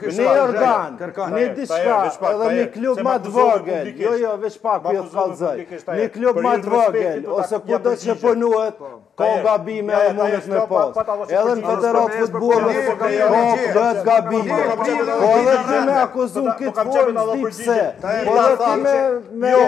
Ni organ, ni diçka, edhe ni klub ma të vogël, jo jo, veç pak po ju kallzoj, ni klub ma të vogël, ose kudo që punohet, po. ka gabime e mundet me pas. Edhe në federatë t'futbollit, ka plot gabime. Po edhe ti me akuzu n'këtë formë, s'di pse. Po edhe ti me... Jo,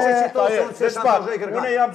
veç pak, unë jam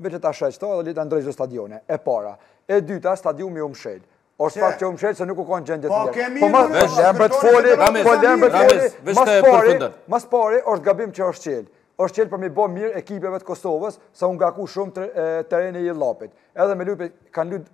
Veç le ta shajë këto dhe le t'i ndreqë do stadione, e para. E dyta, stadiumi u mshel. Është fakt që u mshel se nuk u kanë n'gjendje të po, tjera. Po mo veç lem të foli, po lem të foli. Ma s'pari, ma s'pari është gabim që është çel. Është çel për me i bo mirë ekipeve të Kosovës, se u ngarku shumë terreni i Llapit. Edhe me lujt kanë lujt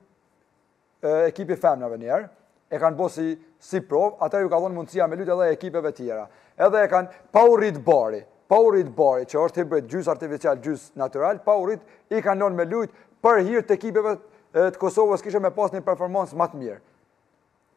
ekipi i femnave niherë, e kanë bo si, si provë, atëherë ju ka dhonë mundësia me lujtë edhe ekipeve tjera. Edhe e kanë pa u rritë bari, pa u rritë bari, që është hibrit gjysë artificial, gjysë natural, pa u rritë, i kanë lonë me lujtë për hir të ekipeve të Kosovës, kishe me pas një performancë ma të mirë.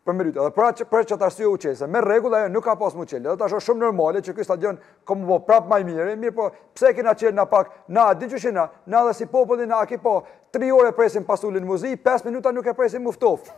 Për me lujtë, edhe pra që, për qat arsye u çel, se me rregull ajo nuk ka pas m'u çelë, edhe tash osht shumë normale që ky stadion ka m'u bo prapë ma i mirë, mirëpo, pse e kena çelë na pak, na, e di qysh jena, na dhe si popull jena, a ki pa, 3 orë e presim pasulin m'u zi, 5 minuta nuk e presim m'u ftof.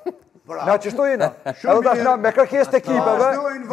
Na qashtu jena, edhe tash na me kërkesë të ekipeve,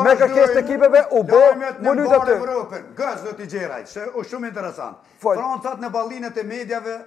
me kërkesë të ekipeve, u bo, me lujtë aty. Gëzë dhe t'i gjeraj, se është shumë interesant. Franca në ballinat e mediave,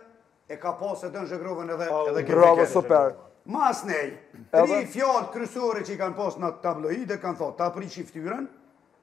e ka pasë Edon Zhegrovën edhe këtë herë. Bravo, super. Masnej, tri fjalë kryesore që i kanë pasë në tabloide, kanë, thotë, ta prishi ftyrën,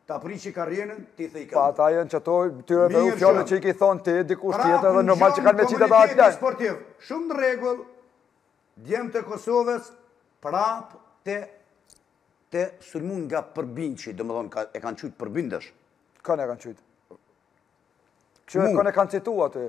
Ta prishi karrierën, t'i thej kamët. Po ata janë qato tri fjalët që i ke thonë ti dikur pra, tjetër dhe normal që kanë me qitë ata atje. Sportiv, shumë në rregull. Djemtë e Kosovës prap të të sulmun nga përbindshi, domethënë ka, e kanë qujt përbindësh. Kon e kanë qujt? Kon e kanë citu aty?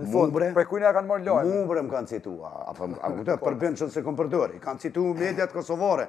Në fund, prej kujna e kanë marrë lajmin? Mu bre më kanë citu, amo përbindësh unë s'e kom përdor. Kanë citu mediat kosovare,